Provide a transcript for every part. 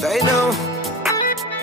They know,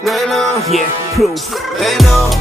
they know, Yeah, proof. they know.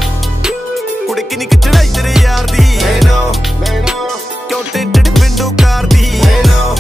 ਕੁੜੇ ਕਿੰਨੀ ਕਿ ਚੜਾਈ ਤੇਰੇ ਯਾਰ ਦੀ? They know, they know. ਕਿਉਂ ਟੇਟੜ ਪਿੰਡੋਂ ਕਾਰ ਦੀ They know,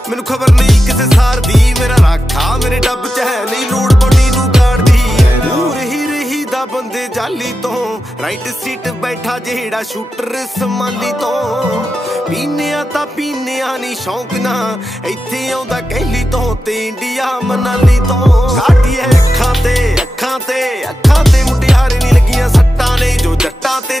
ਮੈਨੂੰ ਖਬਰ ਨਹੀਂ ਕਿਸੇ ਸਾਰ ਦੀ। ਮੇਰਾ ਰਾਖਾ ਮੇਰੇ ਡੱਬ ਚ ਹੈ ਨਹੀਂ ਲੋੜ ਬੋਡੀ ਨੂੰ ਗਾੜਦੀ ਦੂਰ ਹੀ ਰਹੀ ਦਾ ਬੰਦੇ ਜਾਲੀ ਤੋਂ। ਰਾਈਟ ਸੀਟ ਬੈਠਾ ਜਿਹੜਾ ਸ਼ੂਟਰ ਸਮਾਲੀ ਤੋਂ। ਪੀਨਿਆ ਤਾਂ ਪੀਨਿਆ ਨਹੀਂ ਸ਼ੌਂਕ ਨਾ। ਇੱਥੇ ਆਉਂਦਾ ਕਹਿਲੀ ਤੋਂ ਤੇ ਇੰਡੀਆ ਮਨਾਲੀ ਤੋਂ। ਸਾਡੀ ਅੱਖਾਂ ਤੇ ਅੱਖਾਂ ਤੇ ਅੱਖਾਂ ਤੇ ਮੁਟਿਆਰੇ ਨਹੀਂ ਲੱਗੀਆਂ ਸੱਟਾਂ ਨੇ। ਜੋ ਜੱਟਾਂ ਤੇ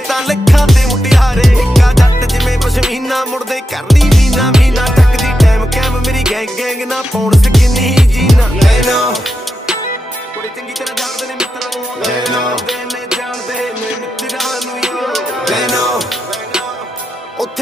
ਤਾਂ ਲੱਖਾਂ ਤੇ ਮੁਟਿਆਰੇ। ਇੱਕਾ ਜੱਟ ਜਿਵੇਂ ਪਸ਼ਮੀਨਾ ਮੁੜਦੇ ਕਰਨੀ ਮੀਨਾ ਮੀਨਾ ਟੱਕਦੀ ਟਾਈਮ ਕੈਮ ਮੇਰੀ ਗੈਂਗ ਗੈਂਗ ਨਾ ਪਾਉਣ ਸਕਿਨੀ।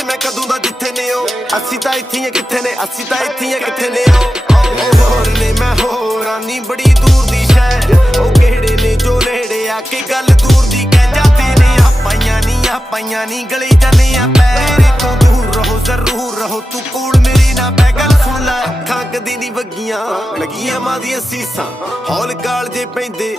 ਉੱਥੇ ਮੈਂ ਕਦੋਂ ਦਾ ਜਿੱਥੇ ਨੇ ਉਹ ਅਸੀਂ ਤਾਂ ਇੱਥੇ ਹੀ ਕਿੱਥੇ ਨੇ? ਅਸੀਂ ਤਾਂ ਇੱਥੇ ਕਿੱਥੇ ਨੇ ਉਹ ਹੋਰ ਨੇ ਮੈਂ ਹੋਰਾਂ ਨਹੀਂ ਬੜੀ ਦੂਰ ਦੀ ਸ਼ਹਿਰ। ਉਹ ਕਿਹੜੇ ਨੇ ਜੋ ਨੇੜੇ ਆ ਕੇ ਗੱਲ ਦੂਰ ਦੀ ਕਹਿ ਜਾਂਦੇ ਨੇ। ਆਪਾਈਆਂ ਨਹੀਂ ਆਪਾਈਆਂ ਨਹੀਂ ਗਲੀ ਜਾਂਦੇ ਆ, ਪੈਰੇ ਤੋਂ ਦੂਰ ਰਹੋ, ਜ਼ਰੂਰ ਰਹੋ। ਤੂੰ ਕੋਲ ਮੇਰੀ ਨਾ ਬੈ ਗੱਲ ਸੁਣ ਲੈ। ਅੱਖਾਂ ਕਦੀ ਨਹੀਂ ਵੱਗੀਆਂ। ਲੱਗੀਆਂ ਮਾਂ ਦੀਆਂ ਸੀਸਾਂ ਹੌਲ ਕਾਲ ਜੇ ਪੈਂਦੇ।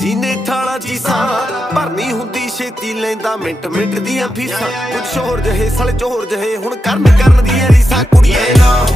ਸੀਨੇ ਠਾਲਾ ਚੀਸਾਂ ਭਰਨੀ ਹੁੰਦੀ ਛੇਤੀ, ਲੈਂਦਾ ਮਿੰਟ ਮਿੰਟ ਦੀਆਂ ਫੀਸਾਂ। ਕੁਝ ਸ਼ੋਰ ਜਹੇ ਸਲ ਚੋਰ ਜਹੇ ਹੁਣ ਕਰਨ ਕਰਨ ਦੀਆਂ ਰੀਸਾਂ। ਕੁੜੀਏ ਨਾ।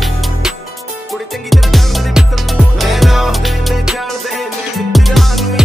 ਕੁੜੀ ਚੰਗੀ ਤਰ੍ਹਾਂ ਜਾਣਦੇ ਨੇ ਮਿੱਤਰ ਨੂੰ। ਲੈ ਨਾ। ਲੈ ਜਾਣਦੇ ਨੇ। ਮਿੱਤਰਾਂ ਨੂੰ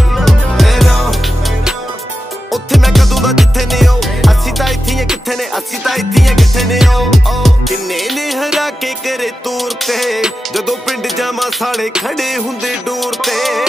ਲੈ ਨਾ ਉੱਥੇ ਮੈਂ ਕਦੋਂ ਦਾ ਜਿੱਥੇ ਨੇ ਉਹ? ਅਸੀਂ ਤਾਂ ਇੱਥੇ ਹੀ ਕਿੱਥੇ ਨੇ? ਅਸੀਂ ਤਾਂ ਇੱਥੇ ਹੀ ਕਿੱਥੇ ਨੇ ਉਹ? ਉਹ ਕਿੰਨੇ ਨੇ ਹਰਾ ਕੇ ਕਰੇ ਤੂਰ ਤੇ? ਜਦੋਂ ਪਿੰਡ ਜਾਵਾਂ, ਸਾਲੇ ਖੜੇ ਹੁੰਦੇ ਡੋਰ ਤੇ।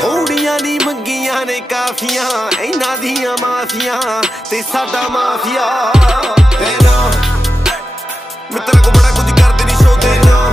ਥੋੜੀਆਂ ਨਹੀਂ ਮੰਗੀਆਂ ਨੇ ਕਾਫੀਆਂ ਇਹਨਾਂ ਦੀਆਂ ਮਾਫੀਆਂ ਤੇ ਸਾਡਾ ਮਾਫੀਆ। ਤੇ ਨਾ ਮਿੱਤਰ ਕੋ ਬੜਾ ਕੁਝ ਕਰਦੇ ਨਹੀਂ ਸ਼ੋਦੇ ਨਾ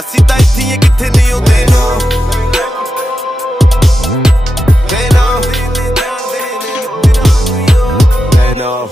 ਅਸੀਂ ਤਾਂ ਇੱਥੇ ਹੀ ਆ, ਕਿੱਥੇ ਨੇ ਉਹ ਨਾ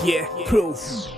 Yeah, proof.